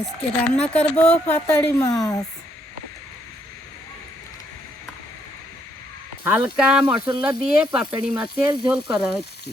আজকে রান্না করব পাতাড়ি মাছ। হালকা মশলা দিয়ে পাতাড়ি মাছের ঝোল করা হচ্ছে।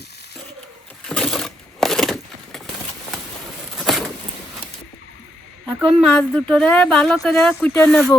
এখন মাছ দুটোরে ভালো করে কুটে নেব।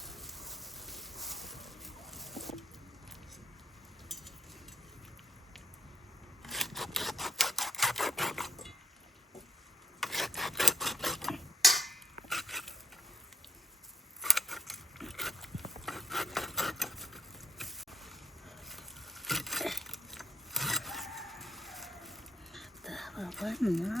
বাবা না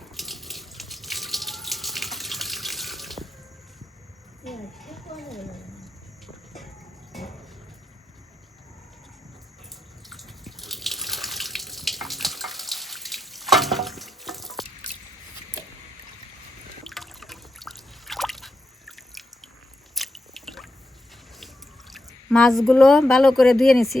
মাছগুলো ভালো করে ধুয়ে নিছি।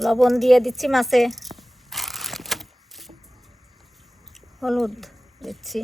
লবণ দিয়ে দিচ্ছি মাছে। হলুদ দিচ্ছি।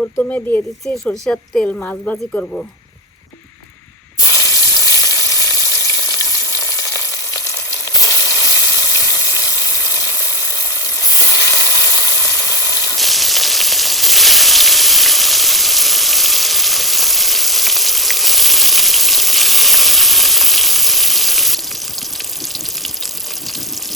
প্রথমে দিয়ে দিচ্ছি সরিষার তেল মাছ ভাজি করব।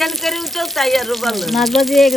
কান করে উঠেও তাই আরও ভালো মাছ ভাজি হয়ে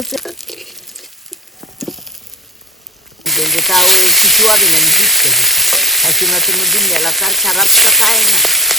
না খারাপ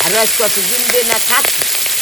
আর আজ কতদিন দিয়ে না খাচ্ছে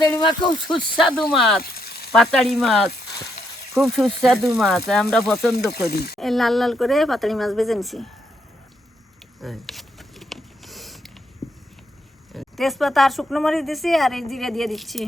পাতাড়ি মাছ খুব সুস্বাদু মাছ পাতাড়ি মাছ খুব সুস্বাদু মাছ আমরা পছন্দ করি। লাল লাল করে পাতাড়ি মাছ ভেজে নিছি। তেজপাতা আর শুকনো মরিচ দিছি আর এই জিরে দিয়ে দিচ্ছি।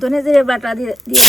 ধনে জিরে বাটা দিয়ে দিয়ে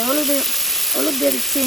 এই হলুদ দিয়ে- দিচ্ছি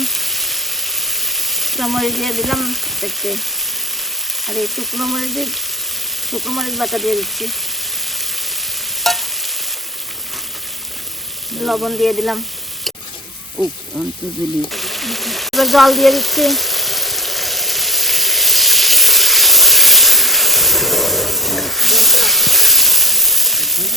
মরিচ দিয়ে দিলাম দেখতে আর এই শুকনো মরিচ শুকনো মরিচ বাটা দিয়ে দিচ্ছি লবণ দিয়ে দিলাম জল দিয়ে দিচ্ছি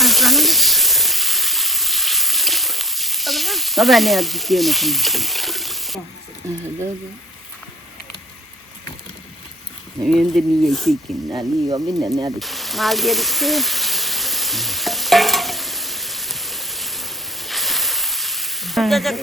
আর পানি দিচ্ছি। তবে আর দ্বিতীয় নতুন আমি নিয়ে এসেই কিনা নিয়ে হবে না না দেখি মাল দিয়ে দিচ্ছি।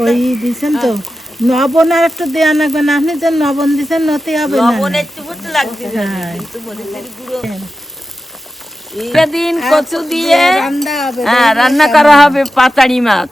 ওই দিছেন তো? নবন আর একটু দেওয়া লাগবে না আপনি যে নবন দিছেন নতে হবে না। একটু বুঝতে লাগছে হ্যাঁ। দিন কচু দিয়ে হ্যাঁ রান্না করা হবে। পাতাড়ি মাছ।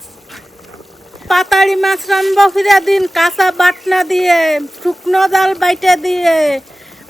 পাতাড়ি মাছ রানবো ফিরে দিন, কাঁচা বাটনা দিয়ে, শুকনো জাল বাইটে দিয়ে।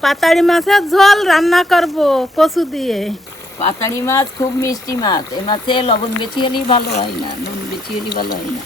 পাতাড়ি মাছের ঝোল রান্না করব কচু দিয়ে। পাতাড়ি মাছ খুব মিষ্টি মাছ। এই মাছে লবণ বেশি হলেই ভালো হয় না, নুন বেশি হলেই ভালো হয় না।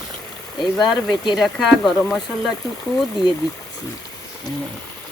এইবার বেটে রাখা গরম মশলা টুকু দিয়ে দিচ্ছি।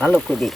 ভালো করে।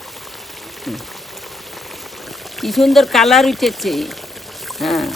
কি সুন্দর কালার উঠেছে। হ্যাঁ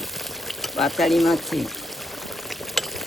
পাতাড়ি মাছে।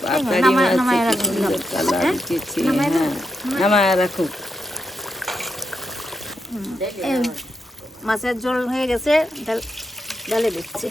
মাছে সুন্দর কালার উঠেছে হ্যাঁ? নামায় রাখো মাছের হয়ে গেছে ডালে দিচ্ছি।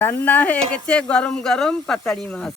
রান্না হয়ে গেছে গরম গরম পাতাড়ি মাছ।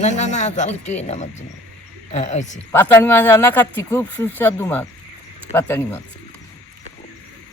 না না না জাল এনে আমার জন্য। হ্যাঁ, হয়েছে পাতাড়ি মাছ রান্না খাচ্ছি খুব সুস্বাদু মাছ পাতাড়ি মাছ।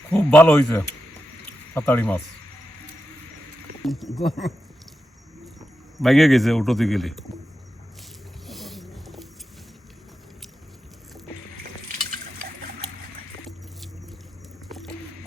খুব ভালো হয়েছে পাতাড়ি মাছ। ভেঙে গেছে উঠোতে গেলে।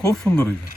খুব সুন্দর হয়েছে।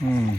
হুম।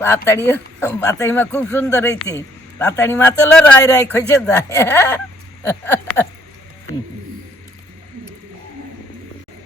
পাতাড়ি পাতাড়ি মাছ খুব সুন্দর হয়েছে। পাতাড়ি মাছ হলো রায় রায় খসে যায়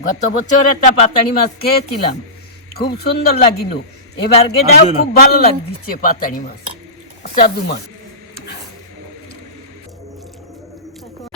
গত বছর একটা পাতাড়ি মাছ খেয়েছিলাম। খুব সুন্দর লাগিল। এবার গেটাও খুব ভালো লাগছে পাতাড়ি মাছ। সাদু মাছ।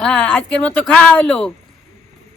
হ্যাঁ আজকের মতো খাওয়া হলো।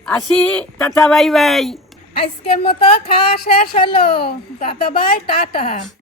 আসি টাটা বাই বাই। আজকের মতো খাওয়া শেষ হলো। দাদা ভাই টাটা।